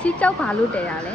စီကြောက်ဘာလို့တဲရလဲ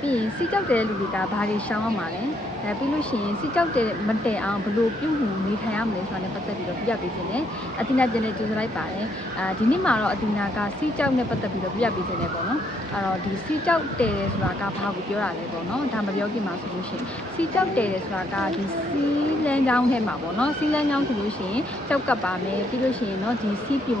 ပြီးရင်စီကြောက်တဲ့လူတွေကဘာတွေရှောင်ရမှာလဲအဲပြီးလို့ရှိရင်စီကြောက်တဲ့မတဲအောင်ဘလို့ပြုမှုနေထိုင်ရမလဲဆိုတာနဲ့ပတ်သက်ပြီးတော့ပြပြပေးခြင်းနဲ့အတိနာကျန်တဲ့ကျေးဇူးလိုက်ပါတယ်အာဒီနေ့မှာတော့အတိနာကစီကြောက်နဲ့ပတ်သက်ပြီးတော့ပြပြပေးခြင်းနဲ့ပေါ့နော်အဲ့တော့ဒီစီကြောက်တဲတယ်ဆိုတာကဘာကိုပြောတာလဲပေါ့နော်ဒါမပြောခင်မှာဆိုလို့ရှိရင်စီကြောက်တဲတယ်ဆိုတာကဒီစီလန်းချောင်းထဲမှာပေါ့နော်စီလန်းချောင်းဆိုလို့ရှိရင်ကြောက်ကပ်ပါမယ်ပြီးလို့ရှိရင်เนาะဒီစီပြုံ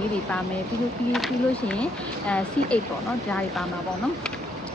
လေးတွေပါမယ်ပြီးလို့ပြီးပြီးလို့ရှိရင်အဲ C8 ပေါ့နော်ဒါတွေပါမှာပေါ့နော်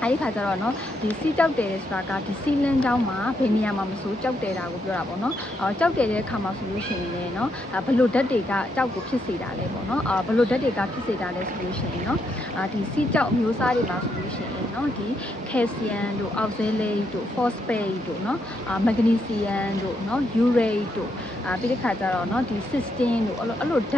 အဲဒီခါကျတော့เนาะဒီစီကြောက်တယ်ဆိုတာကဒီစီလန်းချောင်းမှာဘယ်နေရာမှာမဆိုကြောက်တယ်တာကိုပြောတာပေါ့နော်အော်ကြောက်တယ်တဲ့အခါမှာဆိုလို့ရှိရင်လည်းเนาะဘလို့ဓာတ်တွေကကြောက်ကိုဖြစ်စေတာလဲပေါ့နော်အော်ဘလို့ဓာတ်တွေကဖြစ်စေတာလဲဆိုလို့ရှိရင်เนาะအာဒီစီကြောက်အမျိုးအစားတွေပါဆိုလို့ရှိရင်เนาะဒီ calcium တို့ oxalate တို့ phosphate တို့เนาะအာ magnesium တို့เนาะ urate တို့အာပြီးတဲ့ခါကျတော့เนาะဒီ cysteine တို့အဲ့လိုအဲ့လိုဓာ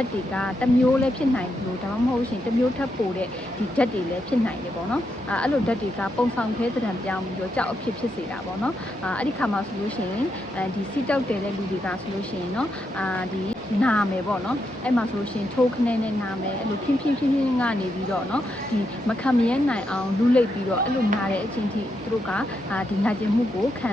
တ်တွေကတစ်မျိုးလည်းဖြစ်နိုင်လို့ဒါမှမဟုတ်ရှင်တစ်မျိုးထပ်ပိုတဲ့ဒီဓာတ်တွေလည်းဖြစ်နိုင်တယ်ပေါ့နော်အာအဲ့လိုဓာတ်တွေ ကပုံဆောင်ခဲတဲ့ံပြောင်းပြီးတော့ကြောက်အဖြစ်ဖြစ်စေတာပေါ့နော်အာအဲ့ဒီခါမှာဆိုလို့ရှိရင်အဲဒီစီကြောက်တယ်တဲ့လူတွေကဆိုလို့ရှိရင်เนาะအာဒီနာမယ်ပေါ့နော်အဲ့မှာဆိုလို့ရှိရင်ထိုးခနဲနဲ့နာမယ်အဲ့လိုဖြင်းဖြင်းဖြင်းဖြင်းကနေပြီးတော့เนาะဒီမခံမရဲနိုင်အောင်လူလိတ်ပြီးတော့အဲ့လိုနာတဲ့အချင်းထိသူတို့ကအာဒီနာကျင်မှုကိုခံ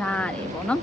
စားရတယ်ပေါ့နော်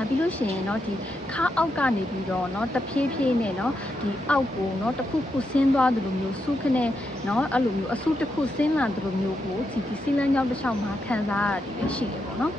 အပြီးလို့ရှိရင်เนาะဒီခါအောက်ကနေပြီးတော့เนาะတဖြည်းဖြည်းနဲ့เนาะဒီအောက်ကိုเนาะတစ်ခုခုဆင်းသွားတယ်လို့မျိုးစုခနဲ့เนาะအဲ့လိုမျိုးအဆုတစ်ခုဆင်းလာတယ်လို့မျိုးကိုဒီဒီစီလန်းကြောင်းတစ်လျှောက်မှာခံစားရတယ်ပဲရှိတယ်ပေါ့နော်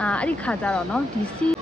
အာအဲ့ဒီခါကျတော့เนาะဒီစီ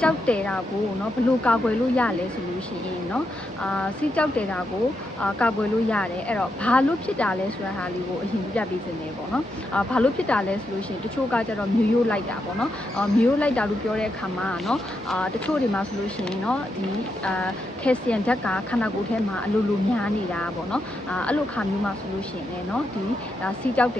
ကြောက်တယ်တာကိုเนาะဘလို့ကာကွယ်လို့ရလဲဆိုလို့ရှိရင်เนาะအာစီကြောက်တယ်တာကိုအာကာကွယ်လို့ရတယ်အဲ့တော့ဘာလို့ဖြစ်တာလဲဆိုတဲ့ဟာလေးကိုအရင်ပြပြပေးစင်တယ်ပေါ့နော်အာဘာလို့ဖြစ်တာလဲဆိုလို့ရှိရင်တချို့ကကြတော့မျိုးရိုးလိုက်တာပေါ့နော်အာမျိုးရိုးလိုက်တာလို့ပြောတဲ့အခါမှာเนาะအာတချို့တွေမှာဆိုလို့ရှိရင်เนาะဒီအာကယ်ဆီယမ်ဓာတ်ကခန္ဓာကိုယ်ထဲမှာအလိုလိုများနေတာပေါ့နော်အာအဲ့လိုခါမျိုးမှာဆိုလို့ရှိရင်လည်းเนาะဒီဒါစီကြောက်တ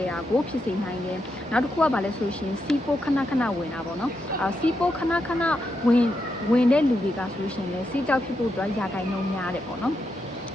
ယ်တာကိုဖြစ်စေနိုင်တယ်နောက်တစ်ခုကဘာလဲဆိုလို့ရှိရင်စီပိုးခဏခဏဝင်တာပေါ့နော်အာစီပိုးခဏခဏ ဝင်ဝင်တဲ့လူတွေကဆိုလို့ရှိရင်လည်းစီကြောက်ဖြစ်ဖို့အတွက်ရာဂိုင်နှုန်းများတယ်ပေါ့နော်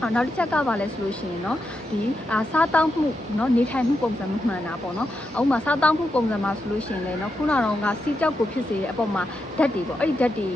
အော်နောက်တစ်ချက်ကပါလဲဆိုလို့ရှိရင်เนาะဒီအာစားတောင်းမှုเนาะနေထိုင်မှုပုံစံမမှန်တာပေါ့เนาะအခုမှစားတောင်းမှုပုံစံမှာဆိုလို့ရှိရင်လည်းเนาะခုနကတော့ကစီကြောက်ကိုဖြစ်စေတဲ့အပေါ်မှာဓာတ်တွေပေါ့အဲ့ဒီဓာတ်တွေ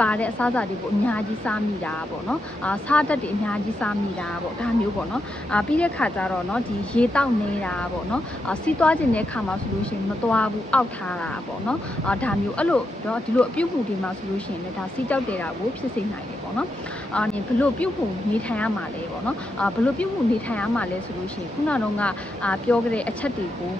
ပါတဲ့အစားအစာတွေကိုအများကြီးစားမိတာပေါ့เนาะအာစားဓာတ်တွေအများကြီးစားမိတာပေါ့ဒါမျိုးပေါ့เนาะအာပြီးတဲ့ခါကျတော့เนาะဒီရေတောက်နေတာပေါ့เนาะအာစီးသွားခြင်းတဲ့ခါမှာဆိုလို့ရှိရင်မသွားဘူးအောက်ထားတာပေါ့เนาะအာဒါမျိုးအဲ့လိုတော့ဒီလိုအပြုတ်မှုတွေမှာဆိုလို့ရှိရင်လည်းဒါစီးကြောက်တယ်တာကိုဖြစ်စေနိုင်တယ်ပေါ့เนาะအာဘလို့ပြုတ်မှုနေထိုင်ရမှာ လဲပေါ့နော်အာဘလို့ပြုတ်မှုနေထိုင်ရမှာလဲဆိုလို့ရှိရင်ခုနကတော့ကအာပြောခဲ့တဲ့အချက်တွေကို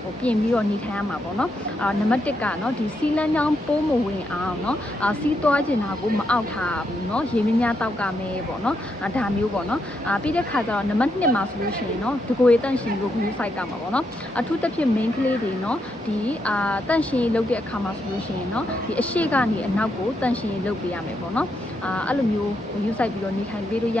ဟိုပြင်ပြီးတော့နေထိုင်ရမှာပေါ့နော်အာနံပါတ်1ကနော်ဒီစီလန်းချောင်းပိုးမဝင်အောင်နော်အာစီးသွားကျင်တာကိုမအောက်ထားဘူးနော်ရေမများတောက်ကမယ်ပေါ့နော်အာဒါမျိုးပေါ့နော်အာပြီးတဲ့ခါကျတော့နံပါတ်2မှာဆိုလို့ရှိရင်နော်ဒီကိုရေတန့်ရှင်ကို view site ကမှာပေါ့နော်အထူးသဖြင့် main ကလေးတွေနော်ဒီအာတန့်ရှင်လုပ်တဲ့အခါမှာဆိုလို့ရှိရင်နော်ဒီအရှိကနေအနောက်ကိုတန့်ရှင်လုပ်ပေးရမယ်ပေါ့နော်အာအဲ့လိုမျိုး view site ပြီးတော့နေထိုင်ပေးလို့ရ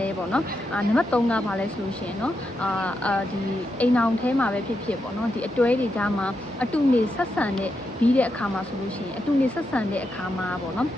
တယ်ပေါ့နော်အာနံပါတ်3ကဘာလဲဆိုလို့ရှိရင်နော်အာအာဒီအိမ်အောင်ထဲမှာပဲဖြစ်ဖြစ်ပေါ့နော်ဒီအတွဲတွေကြားမှာအတူနေဆက်ဆံတဲ့ပြီးတဲ့အခါမှာဆိုလို့ရှိရင်အတူနေဆက်ဆံတဲ့အခါမှာပေါ့နော်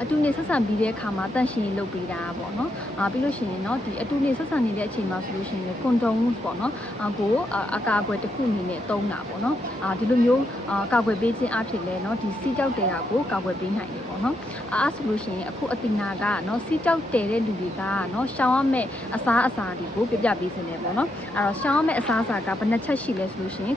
အတူနေဆက်ဆံပြီးတဲ့အခါမှာတန့်ရှင်လုပ်ပေးတာပေါ့နော်အာပြီးလို့ရှိရင်เนาะဒီအတူနေဆက်ဆံနေတဲ့အချိန်မှာဆိုလို့ရှိရင်ကွန်ဒုံပေါ့နော်အာကိုအကာအကွယ်တစ်ခုအနေနဲ့သုံးတာပေါ့နော်အာဒီလိုမျိုးအာကာကွယ်ပေးခြင်းအဖြစ်လဲเนาะဒီစီးကြောက်တဲတာကိုကာကွယ်ပေးနိုင်တယ်ပေါ့နော်အားဆိုလို့ရှိရင်အခုအတိနာကเนาะစီးကြောက်တဲတဲ့လူတွေကเนาะရှောင်းရမယ့်အစားအစာတွေကိုပြပြပေးစင်တယ်ပေါ့နော်အဲ့တော့ရှောင်းရမယ့်အစားအစာကဘယ်နှချက်ရှိလဲဆိုလို့ရှိရင်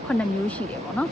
9မျိုးရှိတယ်ပေါ့နော်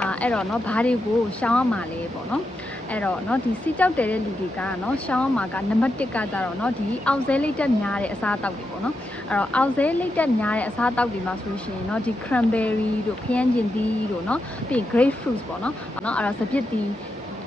အာအဲ့တော့เนาะဘာတွေကိုရှောင်းရမှာလဲပေါ့နော်အဲ့တော့เนาะဒီစီးကြောက်တဲတဲ့လူတွေ တွေကနော်ရှောင်းမှာကနံပါတ်1ကကြတော့နော်ဒီအောက်ဆဲလိတ်တက်များတဲ့အစားအသောက်တွေပေါ့နော်အဲ့တော့အောက်ဆဲလိတ်တက်များတဲ့အစားအသောက်တွေမှာဆိုရှင်နော်ဒီ cranberry တို့ခရမ်းကျင်သီးတို့နော်ပြီးရင် grapefruits ပေါ့နော်နော်အဲ့တော့စပစ်သီး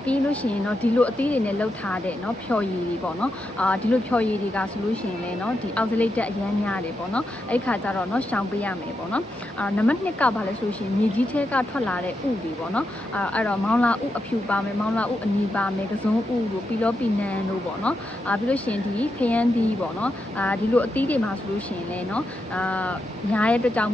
ပြီးလို့ရှိရင်เนาะဒီလိုအသီးတွေနဲ့လှုပ်ထားတဲ့เนาะဖြော်ရည်တွေပေါ့နော်အာဒီလိုဖြော်ရည်တွေကဆိုလို့ရှိရင်လည်းเนาะဒီ oxalate အရမ်းများတယ်ပေါ့နော်အဲ့ခါကျတော့เนาะရှောင်ပေးရမယ်ပေါ့နော်အာနံပါတ်2ကဘာလဲဆိုလို့ရှိရင်မြေကြီးထဲကထွက်လာတဲ့ဥတွေပေါ့နော်အာအဲ့တော့မောင်လာဥအဖြူပါမယ်မောင်လာဥအနီပါမယ်ကစုံဥတို့ပြီးတော့ပြီးနန်းတို့ပေါ့နော်အာပြီးလို့ရှိရင်ဒီခရမ်းသီးပေါ့နော်အာဒီလိုအသီးတွေမှာဆိုလို့ရှိရင်လည်းเนาะအာညာရဲ့အတွက်ကြောင့်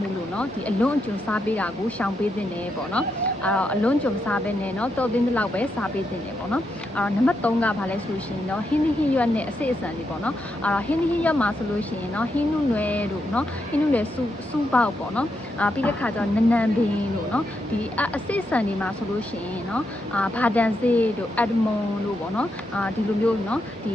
မို့လို့เนาะဒီအလွန်အကျွံစားပေးတာကိုရှောင်ပေးသင့်တယ်ပေါ့နော်အဲ့တော့အလွန်ကျွံစားပေးနေเนาะတော်တင်းတလောက်ပဲစား ပေးသင့်တယ်ပေါ့နော်အဲ့တော့နံပါတ်3ကဘာလဲဆိုလို့ရှိရင်တော့ဟင်းသီးဟင်းရွက်နဲ့အစိအစံတွေပေါ့နော်အဲ့တော့ဟင်းသီးဟင်းရွက်မှာဆိုလို့ရှိရင်တော့ဟင်းနုနွယ်တို့နော်ဟင်းနုနွယ်စူစူပေါက်ပေါ့နော်အာပြီးတဲ့ခါကျတော့နနံပင်တို့နော်ဒီအစိအစံတွေမှာဆိုလို့ရှိရင်နော်အာဘာဒန်စေးတို့အက်ဒမွန်တို့ပေါ့နော်အာဒီလိုမျိုးနော်ဒီ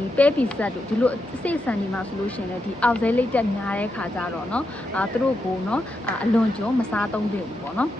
ပဲပီဇက်တို့ဒီလိုအစိအစံတွေမှာဆိုလို့ရှိရင်လည်းဒီအောက်ဆဲလိပ်တက်ညာတဲ့ခါကျတော့နော်အာသူတို့ကိုနော်အလွန်ကျွံမစားသုံးသင့်ဘူးပေါ့နော်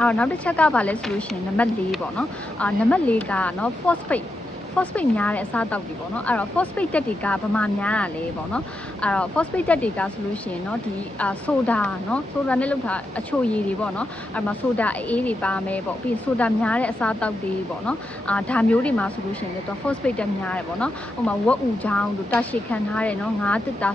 အော်နောက်တစ်ချက်ကဘာလဲဆိုလို့ရှိရင်နံပါတ်၄ပေါ့နော်အာနံပါတ်၄ကနော် phosphate phosphate များတဲ့အစားအသောက်တွေပေါ့နော်အဲ့တော့ phosphate တက်တွေကဗမာများတာလဲပေါ့နော်အဲ့တော့ phosphate တက်တွေကဆိုလို့ရှိရင်เนาะဒီအာ soda เนาะ soda နဲ့လုပ်ထားအချိုရည်တွေပေါ့နော်အဲ့မှာ soda အေးတွေပါမယ်ပေါ့ပြီး soda များတဲ့အစားအသောက်တွေပေါ့နော်အာဒါမျိုးတွေမှာဆိုလို့ရှိရင်လည်းသူ phosphate တက်များတယ်ပေါ့နော်ဥပမာဝက်ဥချောင်းတို့တရှိခံထားတဲ့เนาะငါးတစ်တာ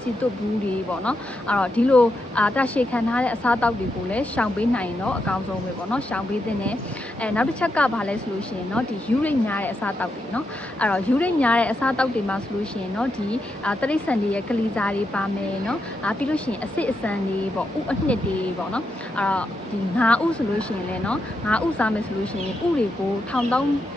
စီတုတ်ဘူးတွေပေါ့နော်အဲ့တော့ဒီလိုအာတရှိခံထားတဲ့အစားအသောက်တွေကိုလည်းရှောင်ပေးနိုင်ရင်တော့အကောင်းဆုံးပဲပေါ့နော်ရှောင်ပေးတဲ့နဲ့အဲနောက်တစ်ချက်ကဘာလဲဆိုလို့ရှိရင်เนาะဒီ urate များတဲ့အစားအသောက်တွေเนาะ အဲ့တော့ယူရိတ်များတဲ့အစားအသောက်တွေမှာဆိုလို့ရှိရင်เนาะဒီအာတရိတ်ဆန်တွေရဲ့ကလီစာတွေပါမယ်เนาะအာပြီးလို့ရှိရင်အစစ်အစမ်းတွေပေါ့ဥအနှစ်တွေပေါ့เนาะအဲ့တော့ဒီငါဥဆိုလို့ရှိရင်လည်းเนาะငါဥစားမယ်ဆိုလို့ရှိရင်ဥတွေကိုထောင်တောင်း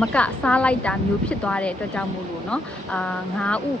မကစားလိုက်တာမျိုးဖြစ်သွားတဲ့အတွက်ကြောင့်မို့လို့เนาะအာငါဥ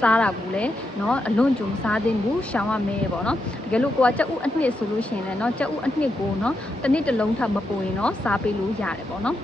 စားတာဘူးလေเนาะအလွန်ကြုံစားသင့်ဘူးရှောင်ရမယ်ပေါ့เนาะတကယ်လို့ကိုကကြက်ဥအနှစ်ဆိုလို့ရှိရင်လည်းเนาะကြက်ဥအနှစ်ကိုเนาะတစ်နှစ်တစ်လုံးထပ်မပိုရင်เนาะစားပေးလို့ရတယ်ပေါ့เนาะ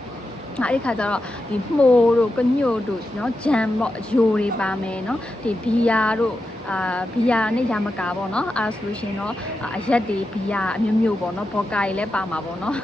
အဲ့ဒီခါကျတော့ဒီမှုိုတို့ကညို့တို့เนาะဂျမ်ပေါ့ယိုတွေပါမယ်เนาะဒီဘီယာတို့အာဘီယာနဲ့ရမကာပေါ့เนาะအဲဆိုလို့ရှိရင်တော့အရက်တွေဘီယာအမျိုးမျိုးပေါ့เนาะဘော်ကာတွေလည်းပါမှာပေါ့เนาะ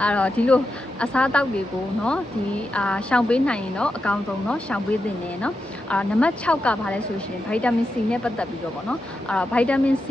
အဲ့တော့ဒီလိုအစားအသောက်တွေကိုเนาะဒီအာရှောင်ပေးနိုင်ရင်တော့အကောင်းဆုံးเนาะရှောင်ပေးသင့်တယ်เนาะအာနံပါတ်6ကဘာလဲဆိုလို့ရှိရင်ဗိုက်တာမင် C နဲ့ပတ်သက်ပြီးတော့ပေါ့เนาะအာဗိုက်တာမင် C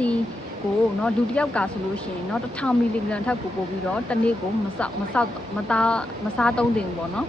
ကိုเนาะလူတစ်ယောက်ကဆိုလို့ရှိရင်เนาะ1000မီလီဂရမ်ထက်ကိုပို့ပြီးတော့တစ်နေ့ကိုမစောက်မစောက်မသားမစားသုံးသင့်ဘူးပေါ့เนาะ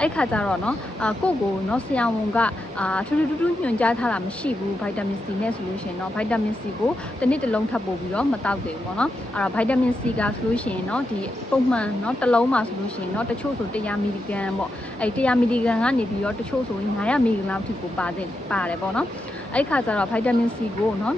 အဲ့ခါကျတော့เนาะအာကိုယ့်ကိုเนาะဆရာဝန်ကအာထူးထူးထူးထူးညွှန်ကြားထားတာမရှိဘူးဗိုက်တာမင် C နဲ့ဆိုလို့ရှိရင်เนาะဗိုက်တာမင် C ကိုတစ်နေ့တစ်လုံးထပ်ပို့ပြီးတော့မတောက်သေးဘူးပေါ့เนาะအဲ့တော့ဗိုက်တာမင် C ကဆိုလို့ရှိရင်เนาะဒီပုံမှန်เนาะတစ်လုံးမှာဆိုလို့ရှိရင်เนาะတချို့ဆို100မီလီဂရမ်ပေါ့အဲ့100မီလီဂရမ်ကနေပြီးတော့တချို့ဆိုရင်900မီလီဂရမ်အထိကိုပါတဲ့ပါတယ်ပေါ့เนาะအဲ့ခါကျတော့ဗိုက်တာမင် C ကိုเนาะ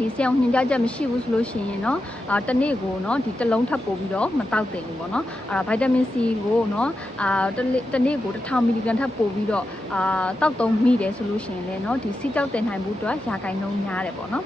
ဒီဆရာညွှန်ကြားချက်မရှိဘူးဆိုလို့ရှိရင်เนาะအာတစ်နေ့ကိုเนาะဒီတစ်လုံးထပ်ပို့ပြီးတော့မတောက်သင့်ဘူးပေါ့เนาะအာဗိုက်တာမင် C ကိုเนาะအာတစ်နေ့တစ်နေ့ကို1000မီလီဂရမ်ထပ်ပို့ပြီးတော့အာတောက်သုံးမိတယ်ဆိုလို့ရှိရင်လည်းเนาะဒီစီးကြောက်တင်နိုင်မှုအတွက်ရာဂိုင်နှုန်းများတယ်ပေါ့เนาะ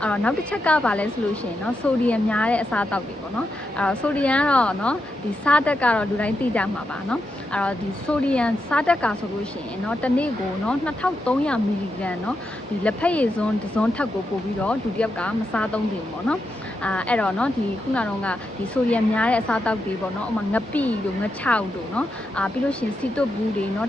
အဲ့တော့နောက်တစ်ချက်ကပါလဲဆိုလို့ရှိရင်เนาะဆိုဒီယမ်များတဲ့အစားအသောက်တွေပေါ့เนาะအဲ့တော့ဆိုဒီယမ်ကတော့เนาะဒီစားတက်ကတော့လူတိုင်းသိကြမှာပါเนาะအဲ့တော့ဒီဆိုဒီယမ်စားတက်ကဆိုလို့ရှိရင်เนาะတစ်နေ့ကိုเนาะ2300မီလီဂရမ်เนาะဒီလက်ဖက်ရည်စွန်းတစ်စွန်းထပ်ကိုပို့ပြီးတော့ဒုတိယကမစားသုံးသင့်ဘူးပေါ့เนาะအာအဲ့တော့เนาะဒီခုနကတော့ကဒီဆိုဒီယမ်များတဲ့အစားအသောက်တွေပေါ့เนาะဥပမာငပိတို့ငချောက်တို့เนาะအာပြီးလို့ရှိရင်စီတုတ်ဘူးတွေเนาะ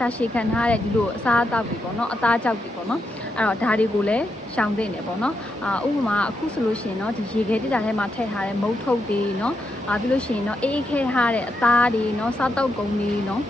တာရှည်ခံထားတဲ့ဒီလိုအစားအသောက်တွေပေါ့เนาะအသားကြောက်တွေပေါ့เนาะ အဲ့တော့ဒါတွေကိုလည်းရှောင်သင့်တယ်ပေါ့နော်အာဥပမာအခုဆိုလို့ရှိရင်เนาะဒီရေခဲတစ်တာထဲမှာထည့်ထားတဲ့မုတ်ထုတ်တွေเนาะအာပြီးလို့ရှိရင်เนาะအေးခဲထားတဲ့အသားတွေเนาะစားတောက်ကုန်တွေเนาะ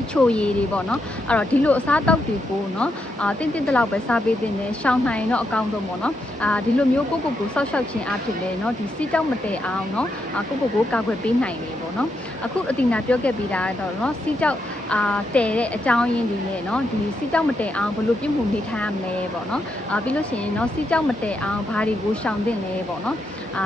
အချိုရည်တွေပေါ့နော်အဲ့တော့ဒီလိုအစားတောက်တွေကိုနော်အာတင့်တင့်တလောက်ပဲစားပေးတင်တယ်ရှောင်နိုင်တော့အကောင်းဆုံးပေါ့နော်အာဒီလိုမျိုးကိုကိုကိုဆောက်ရှောက်ခြင်းအဖြစ်လဲနော်ဒီစီတောက်မတဲအောင်နော်အာကိုကိုကိုကာကွယ်ပေးနိုင်တယ်ပေါ့နော်အခုအတင်နာပြောခဲ့ပြီးတာတော့နော်စီတောက်အာတဲတဲ့အကြောင်းရင်းတွေနဲ့နော်ဒီစီတောက်မတဲအောင်ဘယ်လိုပြုမှုနေထိုင်ရမလဲပေါ့နော်အာပြီးလို့ရှိရင်နော်စီတောက်မတဲအောင်ဘာတွေကိုရှောင်တင်လဲပေါ့နော်အာ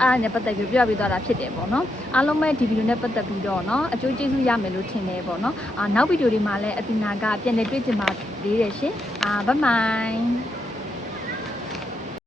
အားနဲ့ပတ်သက်ပြီးပြောပြပေးသွားတာဖြစ်တယ်ပေါ့နော်အားလုံးပဲဒီဗီဒီယိုနဲ့ပတ်သက်ပြီးတော့နော်အကျိုးကျေးဇူးရမယ်လို့ထင်တယ်ပေါ့နော်နောက်ဗီဒီယိုတွေမှာလည်းအတိနာကပြန်လည်တွေ့ကြပါသေးတယ်ရှင်အာဘိုင်ဘိုင်